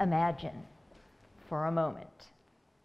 imagine for a moment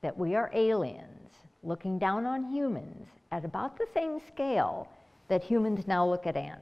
that we are aliens looking down on humans at about the same scale that humans now look at ants.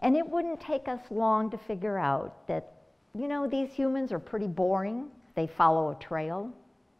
And it wouldn't take us long to figure out that, you know, these humans are pretty boring. They follow a trail,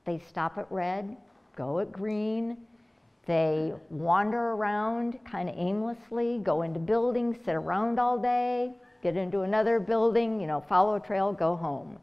they stop at red, go at green, they wander around kind of aimlessly, go into buildings, sit around all day, get into another building, you know, follow a trail, go home.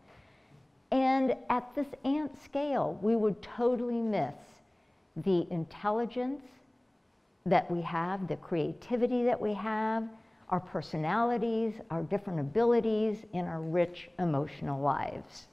And at this ant scale, we would totally miss the intelligence that we have, the creativity that we have, our personalities, our different abilities and our rich emotional lives.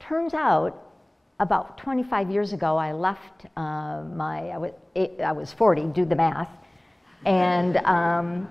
Turns out, about 25 years ago, I left uh, my, I was, I was 40, do the math, and um,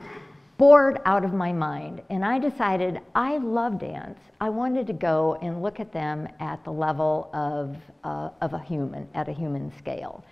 bored out of my mind. And I decided I loved ants. I wanted to go and look at them at the level of, uh, of a human, at a human scale.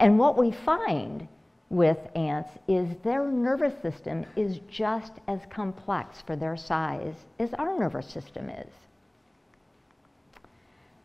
And what we find with ants is their nervous system is just as complex for their size as our nervous system is.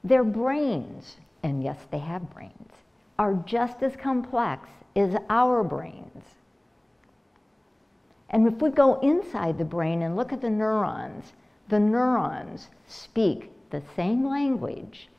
Their brains, and yes, they have brains, are just as complex as our brains. And if we go inside the brain and look at the neurons, the neurons speak the same language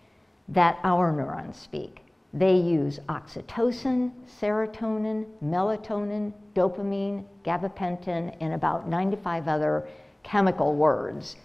that our neurons speak. They use oxytocin, serotonin, melatonin, dopamine, gabapentin, and about 95 other chemical words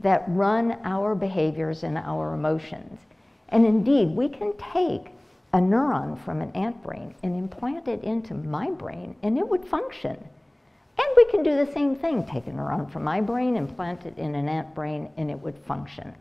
that run our behaviors and our emotions. And indeed, we can take a neuron from an ant brain and implant it into my brain, and it would function. And can do the same thing, take a neuron from my brain, implant it in an ant brain, and it would function.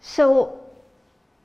So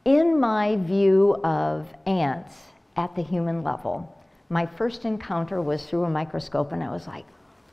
in my view of ants at the human level, my first encounter was through a microscope, and I was like,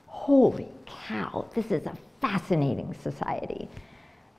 holy cow, this is a fascinating society.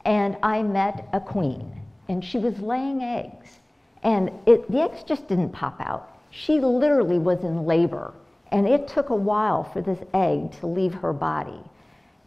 And I met a queen, and she was laying eggs. And it, the eggs just didn't pop out. She literally was in labor, and it took a while for this egg to leave her body.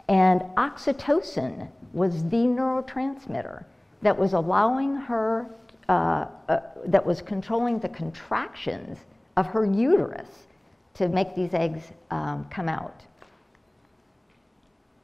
And oxytocin was the neurotransmitter that was allowing her, uh, uh, that was controlling the contractions of her uterus to make these eggs um, come out.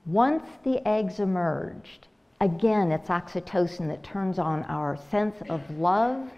Once the eggs emerged, again, it's oxytocin that turns on our sense of love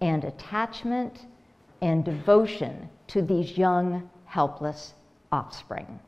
and attachment and devotion to these young, helpless offspring.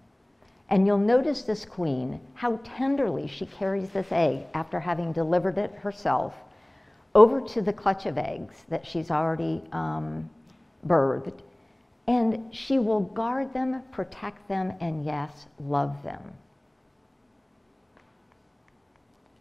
And you'll notice this queen, how tenderly she carries this egg after having delivered it herself over to the clutch of eggs that she's already um, birthed. And she will guard them, protect them, and yes, love them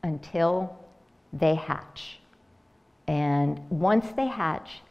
until they hatch. And once they hatch,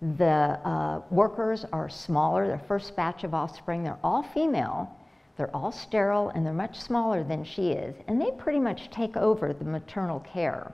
the uh, workers are smaller, their first batch of offspring, they're all female, they're all sterile and they're much smaller than she is, and they pretty much take over the maternal care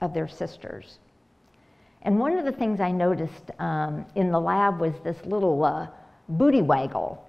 of their sisters. And one of the things I noticed um, in the lab was this little uh, booty waggle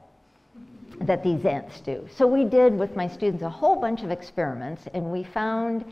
that these ants do. So we did with my students a whole bunch of experiments, and we found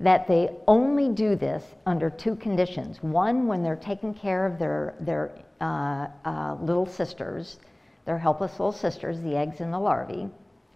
that they only do this under two conditions. One, when they're taking care of their, their uh, uh, little sisters, they're helpless little sisters, the eggs and the larvae,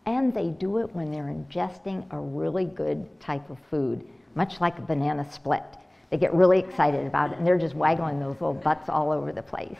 and they do it when they're ingesting a really good type of food, much like a banana split. They get really excited about it and they're just waggling those little butts all over the place.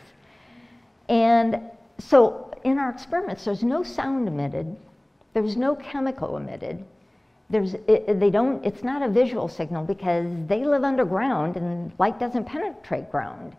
And so in our experiments, there's no sound emitted, there's no chemical emitted, there's, it, they don't, it's not a visual signal because they live underground and light doesn't penetrate ground.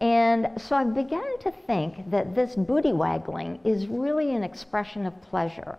And so I began to think that this booty waggling is really an expression of pleasure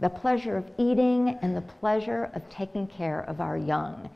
the pleasure of eating and the pleasure of taking care of our young.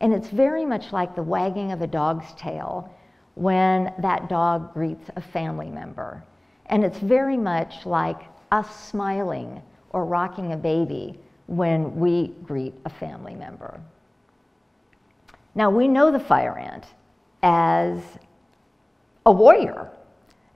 And it's very much like the wagging of a dog's tail when that dog greets a family member. And it's very much like us smiling or rocking a baby when we greet a family member. Now, we know the fire ant as a warrior.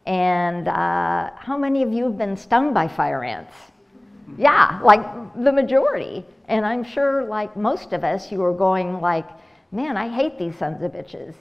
And uh, how many of you have been stung by fire ants? Yeah, like the majority. And I'm sure, like most of us, you were going like, man, I hate these sons of bitches.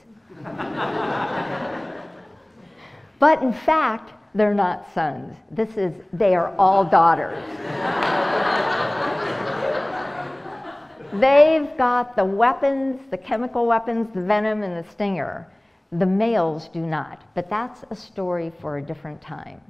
but in fact, they're not sons. This is, they are all daughters. They've got the weapons, the chemical weapons, the venom, and the stinger. The males do not, but that's a story for a different time.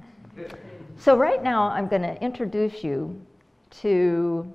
So, right now, I'm going to introduce you to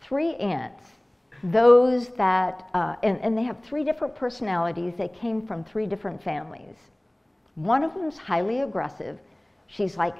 three ants. Those that, uh, and, and they have three different personalities. They came from three different families. One of them's highly aggressive. She's like,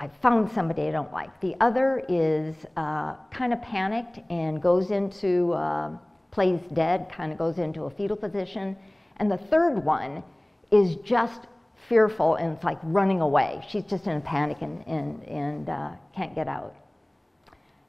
I found somebody I don't like. The other is uh, kind of panicked and goes into, uh, plays dead, kind of goes into a fetal position. And the third one is just fearful and it's like running away. She's just in a panic and, and, and uh, can't get out.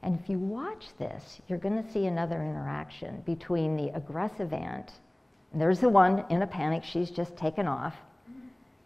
And if you watch this, you're going to see another interaction between the aggressive ant, there's the one in a panic, she's just taken off,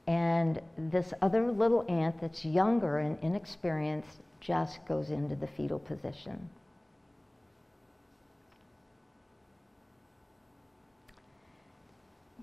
and this other little ant that's younger and inexperienced just goes into the fetal position.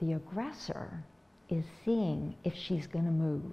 The aggressor is seeing if she's going to move.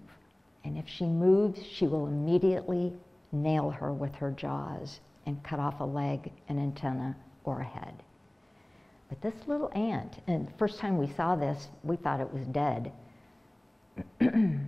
And if she moves, she will immediately nail her with her jaws and cut off a leg, an antenna, or a head. But this little ant, and the first time we saw this, we thought it was dead.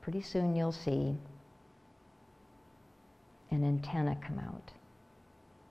Pretty soon you'll see an antenna come out.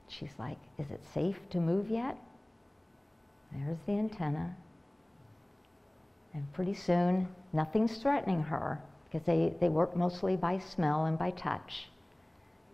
She's like, Is it safe to move yet? There's the antenna. And pretty soon, nothing's threatening her because they, they work mostly by smell and by touch.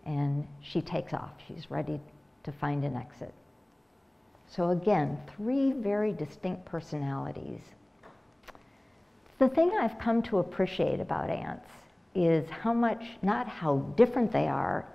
And she takes off. She's ready to find an exit. So, again, three very distinct personalities. The thing I've come to appreciate about ants is how much, not how different they are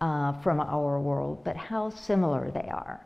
uh, from our world, but how similar they are.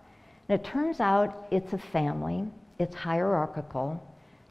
And it turns out it's a family, it's hierarchical,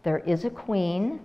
there is a queen.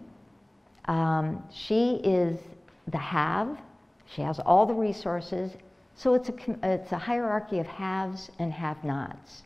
Um, she is the have. She has all the resources. So it's a, it's a hierarchy of haves and have nots.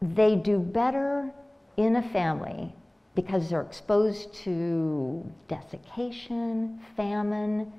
They do better in a family because they're exposed to desiccation, famine,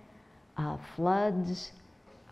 uh, floods,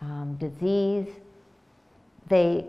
um, disease. They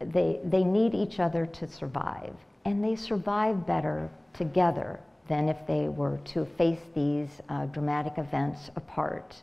they, they need each other to survive. And they survive better together than if they were to face these uh, dramatic events apart.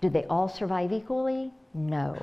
Do they all survive equally? No.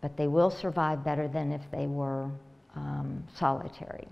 But they will survive better than if they were um, solitary.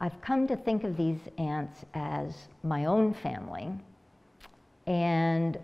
I've come to think of these ants as my own family, and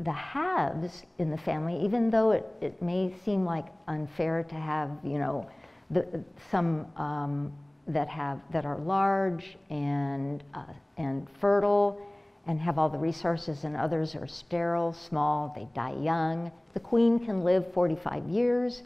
the haves in the family, even though it, it may seem like unfair to have, you know, the, some um, that have that are large and uh, and fertile and have all the resources, and others are sterile, small, they die young. The queen can live 45 years.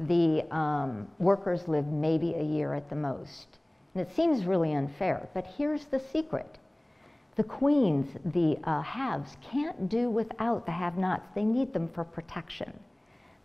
The um, workers live maybe a year at the most. And it seems really unfair, but here's the secret the queens, the uh, haves, can't do without the have nots. They need them for protection.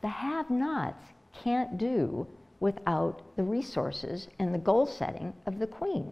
The have nots can't do without the resources and the goal setting of the queen.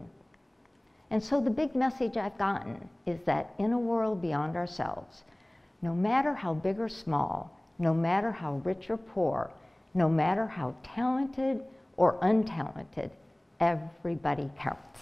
And so the big message I've gotten is that in a world beyond ourselves, no matter how big or small, no matter how rich or poor, no matter how talented or untalented, everybody counts.